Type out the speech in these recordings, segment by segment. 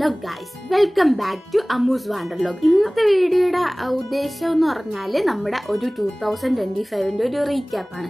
Hello guys welcome back to Ammu's wanderlog ഇന്നത്തെ വീഡിയോയുടെ ഉദ്ദേശം എന്ന് പറഞ്ഞാൽ നമ്മുടെ ഒരു ടൂ തൗസൻഡ് ട്വന്റി ഫൈവിന്റെ ഒരു റീക്യാപ്പാണ്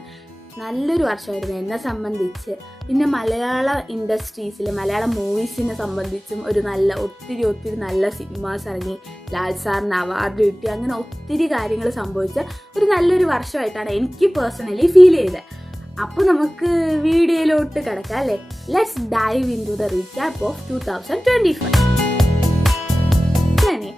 നല്ലൊരു വർഷമായിരുന്നു എന്നെ സംബന്ധിച്ച്. പിന്നെ മലയാള ഇൻഡസ്ട്രീസിൽ മലയാള മൂവീസിനെ സംബന്ധിച്ചും ഒരു നല്ല ഒത്തിരി ഒത്തിരി നല്ല സിനിമാസ് ഇറങ്ങി. ലാൽ സാറിന് അവാർഡ് കിട്ടി. അങ്ങനെ ഒത്തിരി കാര്യങ്ങൾ സംഭവിച്ച ഒരു നല്ലൊരു വർഷമായിട്ടാണ് എനിക്ക് പേഴ്സണലി ഫീൽ ചെയ്തത്. അപ്പോൾ നമുക്ക് വീഡിയോയിലോട്ട് കിടക്കാം അല്ലേ? Let's dive into the recap of two thousand twenty five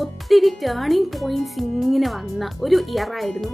ഒത്തിരി ടേണിംഗ് പോയിന്റ്സ് ഇങ്ങനെ വന്ന ഒരു ഇയർ ആയിരുന്നു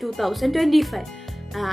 ടു തൗസൻഡ് ട്വന്റി ഫൈവ്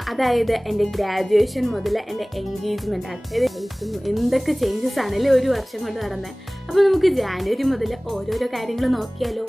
അതായത് എന്റെ ഗ്രാജുവേഷൻ മുതൽ എന്റെ എൻഗേജ്മെന്റ് അതായത് കേൾക്കുന്നു എന്തൊക്കെ ചേഞ്ചസ് ആണല്ലേ ഒരു വർഷം കൊണ്ട് നടന്നത് അപ്പോൾ നമുക്ക് ജാനുവരി മുതൽ ഓരോരോ കാര്യങ്ങൾ നോക്കിയാലോ.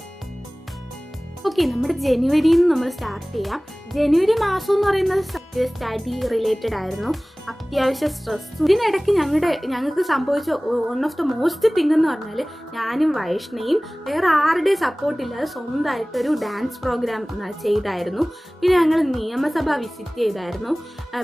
ഓക്കെ നമ്മുടെ ജനുവരിയിൽ നിന്ന് നമ്മൾ സ്റ്റാർട്ട് ചെയ്യാം. ജനുവരി മാസം എന്ന് പറയുന്നത് സ്റ്റഡി റിലേറ്റഡ് ആയിരുന്നു. അത്യാവശ്യം സ്ട്രെസ് ഇതിനിടയ്ക്ക് ഞങ്ങളുടെ ഞങ്ങൾക്ക് സംഭവിച്ച one of the most thing എന്ന് പറഞ്ഞാൽ ഞാനും വൈഷ്ണയും വേറെ ആരുടെ സപ്പോർട്ട് ഇല്ലാതെ സ്വന്തമായിട്ടൊരു ഡാൻസ് പ്രോഗ്രാം ചെയ്തായിരുന്നു. പിന്നെ ഞങ്ങൾ നിയമസഭ വിസിറ്റ് ചെയ്തായിരുന്നു.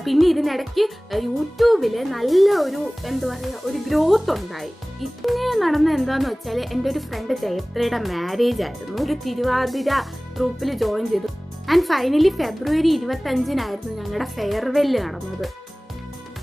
പിന്നെ ഇതിനിടയ്ക്ക് യൂട്യൂബിൽ നല്ല ഒരു എന്താ പറയുക ഒരു ഗ്രോത്ത് ഉണ്ടായി. ഇതിനെ നടന്ന എന്താന്ന് വെച്ചാൽ എന്റെ ഒരു ഫ്രണ്ട് ജയത്രയുടെ മാരേജ് ആയിരുന്നു. ഒരു തിരുവാതിര ഗ്രൂപ്പിൽ ജോയിൻ ചെയ്തു. ആൻഡ് ഫൈനലി ഫെബ്രുവരി ഇരുപത്തഞ്ചിനായിരുന്നു ഞങ്ങളുടെ ഫെയർവെൽ നടന്നത്.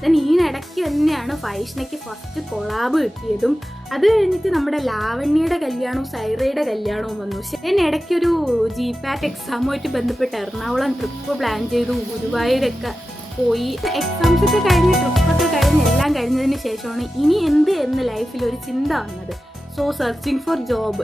ദെൻ ഈയിടയ്ക്ക് തന്നെയാണ് വൈഷ്ണയ്ക്ക് ഫസ്റ്റ് കൊളാബ് കിട്ടിയതും. അത് കഴിഞ്ഞിട്ട് നമ്മുടെ ലാവണ്യയുടെ കല്യാണവും സൈറയുടെ കല്യാണവും വന്നു. ഞാൻ ഇടയ്ക്കൊരു ജി പാറ്റ് എക്സാമുമായിട്ട് ബന്ധപ്പെട്ട് എറണാകുളം ട്രിപ്പ് പ്ലാൻ ചെയ്തു. ഗുരുവായൂരൊക്കെ പോയി. എക്സാംസ് ഒക്കെ കഴിഞ്ഞ് ട്രിപ്പൊക്കെ കഴിഞ്ഞ് എല്ലാം കഴിഞ്ഞതിന് ശേഷമാണ് ഇനി എന്ത് എന്ന് ലൈഫിൽ ഒരു ചിന്ത വന്നത്. സോ സെർച്ചിങ് ഫോർ ജോബ്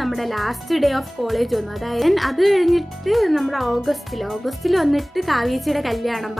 നമ്മുടെ ലാസ്റ്റ് ഡേ ഓഫ് കോളേജ് വന്നു. അതായത് അത് കഴിഞ്ഞിട്ട് നമ്മുടെ ഓഗസ്റ്റിൽ ഓഗസ്റ്റിൽ വന്നിട്ട് കാവ്യച്ചിയുടെ കല്യാണം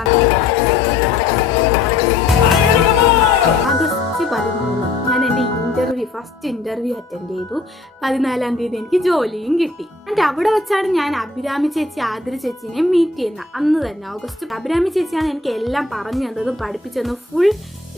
ആഗസ്റ്റ് പതിമൂന്ന് ഞാൻ എന്റെ ഇന്റർവ്യൂ ഫസ്റ്റ് ഇന്റർവ്യൂ അറ്റൻഡ് ചെയ്തു. പതിനാലാം തീയതി എനിക്ക് ജോലിയും കിട്ടി. എന്നിട്ട് അവിടെ വെച്ചാണ് ഞാൻ അഭിരാമി ചേച്ചി ആതിര ചേച്ചിനെ മീറ്റ് ചെയ്യുന്നത്. അന്ന് തന്നെ ഓഗസ്റ്റ് അഭിരാമി ചേച്ചിയാണ് എനിക്ക് എല്ലാം പറഞ്ഞു തന്നതും പഠിപ്പിച്ചതും ഫുൾ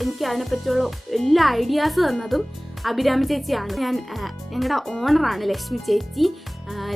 എനിക്ക് അതിനെപ്പറ്റിയുള്ള എല്ലാ ഐഡിയാസ് തന്നതും. അഭിരാമി ചേച്ചിയാണ്. ഞാൻ ഞങ്ങളുടെ ഓണറാണ് ലക്ഷ്മി ചേച്ചി.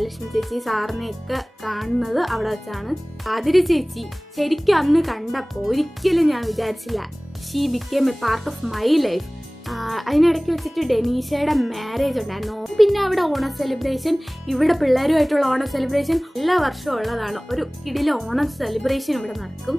ലക്ഷ്മി ചേച്ചി സാറിനെയൊക്കെ കാണുന്നത് അവിടെ വെച്ചാണ്. അതിരി ചേച്ചി ശരിക്കും അന്ന് കണ്ടപ്പോൾ ഒരിക്കലും ഞാൻ വിചാരിച്ചില്ല she became a part of my life അതിനിടയ്ക്ക് വെച്ചിട്ട് ഡെനീഷയുടെ മാരേജ് ഉണ്ടായിരുന്നു. പിന്നെ അവിടെ ഓണ സെലിബ്രേഷൻ ഇവിടെ പിള്ളേരുമായിട്ടുള്ള ഓണ സെലിബ്രേഷൻ എല്ലാ വർഷവും ഉള്ളതാണ്. ഒരു കിടിലെ ഓണം സെലിബ്രേഷൻ ഇവിടെ നടക്കും.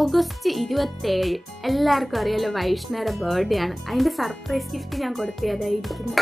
ഓഗസ്റ്റ് ഇരുപത്തേഴ്. എല്ലാവർക്കും അറിയാലോ വൈഷ്ണവരുടെ ബർത്ത്ഡേ ആണ്. അതിന്റെ സർപ്രൈസ് ഗിഫ്റ്റ് ഞാൻ കൊടുത്തതായിരിക്കുന്നു.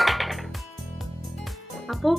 അപ്പോൾ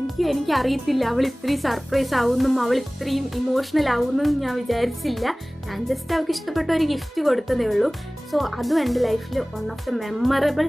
എനിക്ക് എനിക്ക് അറിയത്തില്ല അവൾ ഇത്രയും സർപ്രൈസ് ആവുന്നും അവൾ ഇത്രയും ഇമോഷണൽ ആവുന്നതും ഞാൻ വിചാരിച്ചില്ല. ഞാൻ ജസ്റ്റ് അവൾക്ക് ഇഷ്ടപ്പെട്ട ഒരു ഗിഫ്റ്റ് കൊടുത്തതേ ഉള്ളൂ. സോ അതും എന്റെ ലൈഫിൽ one of the memorable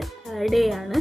day ആണ്.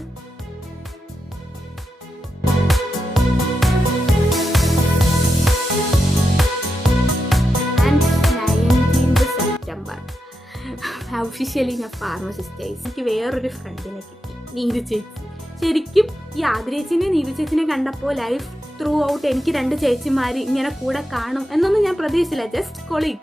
ഒഫീഷ്യലി ഞാൻ ഫാർമസിസ്റ്റായി എനിക്ക് വേറൊരു ഫ്രണ്ടിനെ കിട്ടി. നീതു ചേച്ചി. ശരിക്കും ഈ ആദ്രേച്ചിനെ നീതു ചേച്ചിനെ കണ്ടപ്പോൾ ലൈഫ് ത്രൂ ഔട്ട് എനിക്ക് രണ്ട് ചേച്ചിമാർ ഇങ്ങനെ കൂടെ കാണും എന്നൊന്നും ഞാൻ പ്രതീക്ഷിച്ചില്ല. ജസ്റ്റ് കൊളീഗ്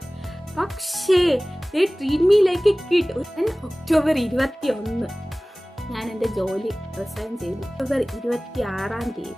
പക്ഷേ they treat me like a kid October ഇരുപത്തി ഒന്ന് ഞാൻ എന്റെ ജോലി റിസൈൻ ചെയ്തു. ഒക്ടോബർ ഇരുപത്തി ആറാം തീയതി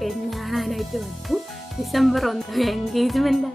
പെണ്ണാണാനായിട്ട് വന്നു. ഡിസംബർ ഒന്ന് എൻഗേജ്മെന്റ്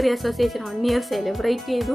ഒരു അസോസിയേഷൻ വൺ ഇയർ സെലിബ്രേറ്റ് ചെയ്തു.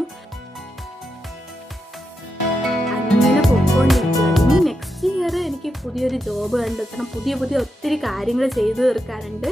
അങ്ങനെ പൊക്കോണ്ടിരിക്കുകയാണ് ഇനി നെക്സ്റ്റ് ഇയർ എനിക്ക് പുതിയൊരു ജോബ് കണ്ടെത്തണം. പുതിയ പുതിയ ഒത്തിരി കാര്യങ്ങൾ ചെയ്തു തീർക്കാനുണ്ട്.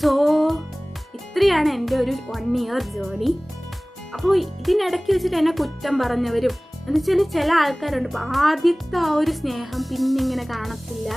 സോ ഇത്രയാണ് എന്റെ ഒരു വൺ ഇയർ ജേണി അപ്പോൾ ഇതിനിടയ്ക്ക് വെച്ചിട്ട് എന്നെ കുറ്റം പറഞ്ഞവരും എന്ന് വെച്ചാൽ ചില ആൾക്കാരുണ്ട്. ഇപ്പോൾ ആദ്യത്തെ ആ ഒരു സ്നേഹം പിന്നെ ഇങ്ങനെ കാണത്തില്ല.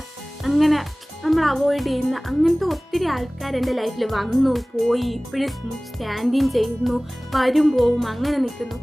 അങ്ങനെ നമ്മൾ അവോയ്ഡ് ചെയ്യുന്ന അങ്ങനത്തെ ഒത്തിരി ആൾക്കാർ എന്റെ ലൈഫിൽ വന്നു പോയി ഇപ്പോഴും സ്റ്റാൻഡിങ് ചെയ്യുന്നു വരും പോവും അങ്ങനെ നിൽക്കുന്നു.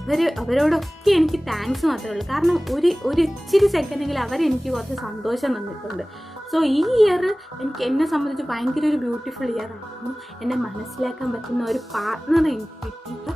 അവർ അവരോടൊക്കെ എനിക്ക് താങ്ക്സ് മാത്രമേ ഉള്ളൂ. കാരണം ഒരു ഒരു ഇച്ചിരി സെക്കൻഡെങ്കിൽ അവരെനിക്ക് കുറച്ച് സന്തോഷം തന്നിട്ടുണ്ട്. സോ ഈ ഇയർ എനിക്ക് എന്നെ സംബന്ധിച്ച് ഭയങ്കര ഒരു ബ്യൂട്ടിഫുൾ ഇയർ ആയിരുന്നു എന്നെ മനസ്സിലാക്കാൻ പറ്റുന്ന ഒരു പാർട്ട്ണറെ എനിക്ക് കിട്ടിയിട്ട്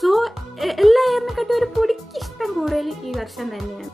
സോ എല്ലാ ഇയറിനെക്കാട്ടും ഒരു പൊടിക്ക് ഇഷ്ടം കൂടുതൽ ഈ വർഷം തന്നെയാണ്.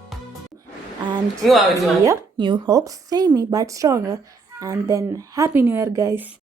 and new year, new hopes, same but stronger. And then Happy New Year, guys.